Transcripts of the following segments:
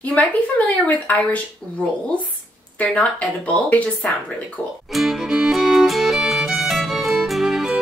You might be familiar with Irish rolls. They're not edible, they just sound really cool.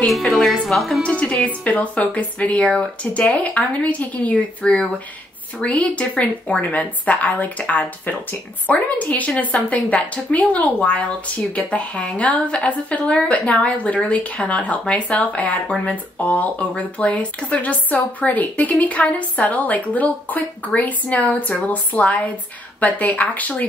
Hey fiddlers, welcome to today's Fiddle Focus video. Today I'm going to be taking you through three different ornaments that I like to add to fiddle tunes. Ornamentation is something that took me a little while to get the hang of as a fiddler, but now I literally cannot help myself. I add ornaments all over the place because they're just so pretty. They can be kind of subtle, like little quick grace notes or little slides, but they actually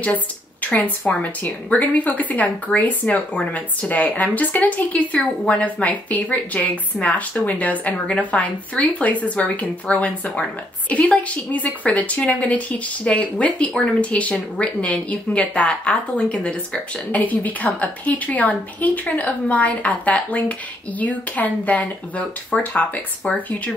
just transform a tune. We're going to be focusing on grace note ornaments today, and I'm just going to take you through one of my favorite jigs, Smash the Windows, and we're going to find three places where we can throw in some ornaments. If you'd like sheet music for the tune I'm going to teach today with the ornamentation written in, you can get that at the link in the description. And if you become a Patreon patron of mine at that link, you can then vote for topics for future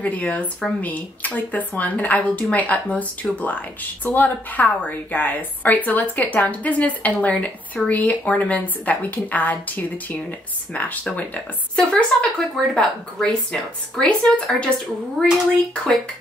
videos from me, like this one, and I will do my utmost to oblige. It's a lot of power, you guys. All right, so let's get down to business business and learn three ornaments that we can add to the tune Smash the Windows. So first off, a quick word about grace notes. Grace notes are just really quick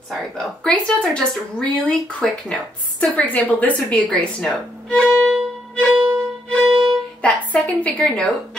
Sorry, Bo. Grace notes are just really quick notes. So for example, this would be a grace note. That second finger note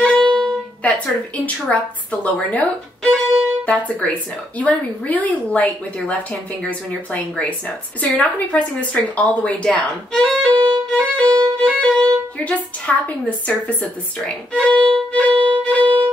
that sort of interrupts the lower note, that's a grace note. You want to be really light with your left hand fingers when you're playing grace notes. So you're not going to be pressing the string all the way down. You're just tapping the surface of the string.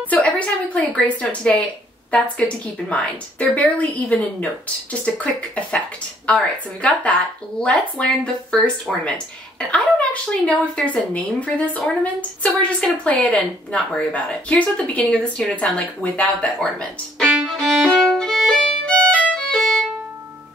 So every time we play a grace note today, that's good to keep in mind. They're barely even a note, just a quick effect. All right, so we've got that. Let's learn the first ornament. And I don't actually know if there's a name for this ornament, so we're just gonna play it and not worry about it. Here's what the beginning of this tune would sound like without that ornament.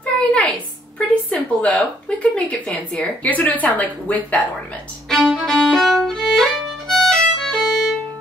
Very nice. Pretty simple though. We could make it fancier. Here's what it would sound like with that ornament.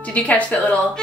Did you catch that little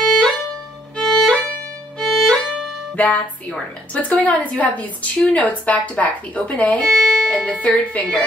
that's the ornament. What's going on is you have these two notes back to back, the open A and the third finger.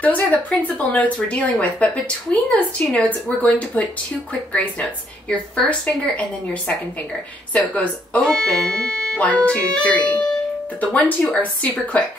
Those are the principal notes we're dealing with, but between those two notes, we're going to put two quick grace notes. Your first finger and then your second finger. So it goes open, one, two, three. But the one, two are super quick.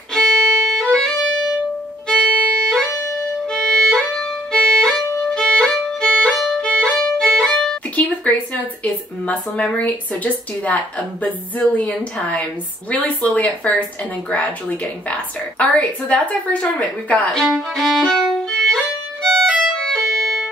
Notes is muscle memory, so just do that a bazillion times, really slowly at first and then gradually getting faster. All right, so that's our first ornament. We've got...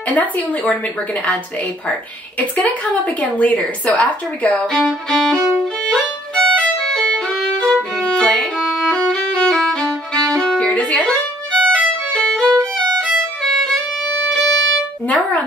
And that's the only ornament we're gonna add to the A part. It's gonna come up again later, so after we go...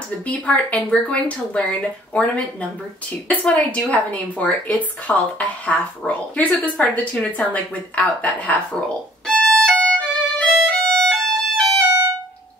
to the B part and we're going to learn ornament number two. This one I do have a name for. It's called a half roll. Here's what this part of the tune would sound like without that half roll.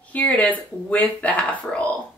Here it is with the half roll.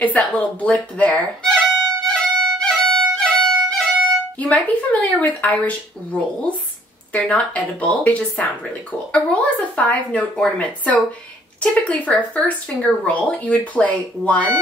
It's that little blip there. You might be familiar with Irish rolls. They're not edible, they just sound really cool. A roll is a five note ornament, so Typically for a first finger roll, you would play one,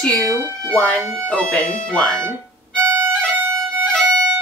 two, one, open, one.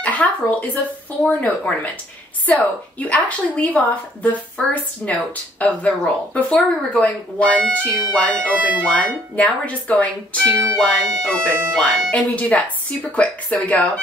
A half roll is a four note ornament. So you actually leave off the first note of the roll. Before we were going one, two, one, open, one. Now we're just going two, one, open, one. And we do that super quick. So we go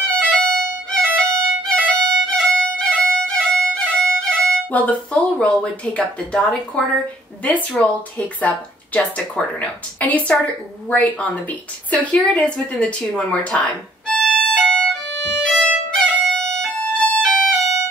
While the full roll would take up the dotted quarter, this roll takes up just a quarter note. And you start it right on the beat. So here it is within the tune one more time.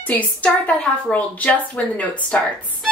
So you start that half roll just when the note starts.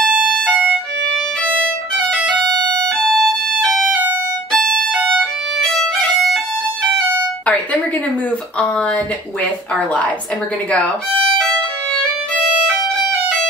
All right, then we're gonna move on with our lives and we're gonna go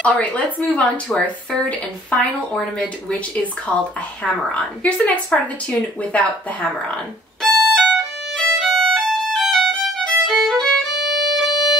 all right, let's move on to our third and final ornament, which is called a hammer-on. Here's the next part of the tune without the hammer-on.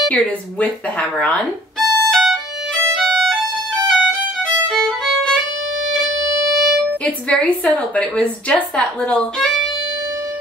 Here it is with the hammer-on. It's very subtle, but it was just that little...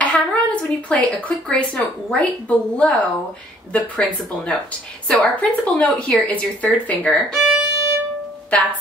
A hammer-on is when you play a quick grace note right below the principal note. So our principal note here is your third finger.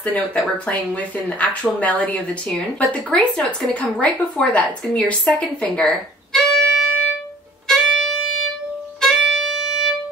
The note that we're playing with in the actual melody of the tune. But the grace note's gonna come right before that. It's gonna be your second finger.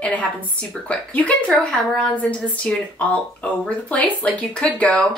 and it happens super quick. You can throw hammer-ons into this tune all over the place. Like you could go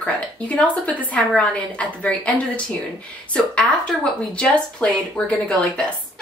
credit. You can also put this hammer-on in at the very end of the tune. So after what we just played, we're gonna go like this.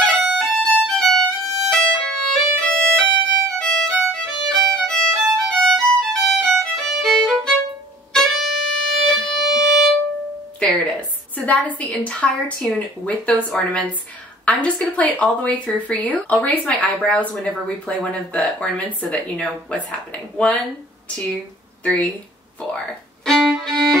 There it is. So that is the entire tune with those ornaments. I'm just gonna play it all the way through for you. I'll raise my eyebrows whenever we play one of the ornaments so that you know what's happening. One, two, three, four.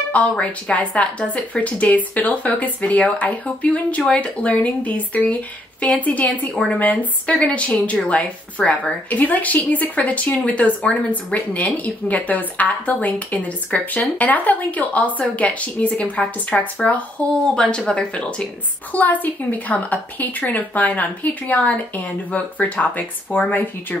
Alright you guys, that does it for today's Fiddle Focus video. I hope you enjoyed learning these three fancy dancy ornaments. They're gonna change your life forever. If you'd like sheet music for the tune with those ornaments written in, you can get those at the link in the description. And at that link, you'll also get sheet music and practice tracks for a whole bunch of other fiddle tunes. Plus, you can become a patron of mine on Patreon and vote for topics for my future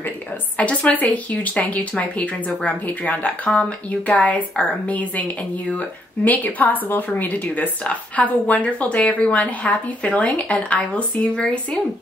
videos. I just wanna say a huge thank you to my patrons over on patreon.com. You guys are amazing and you make it possible for me to do this stuff. Have a wonderful day, everyone. Happy fiddling, and I will see you very soon.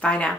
Bye now.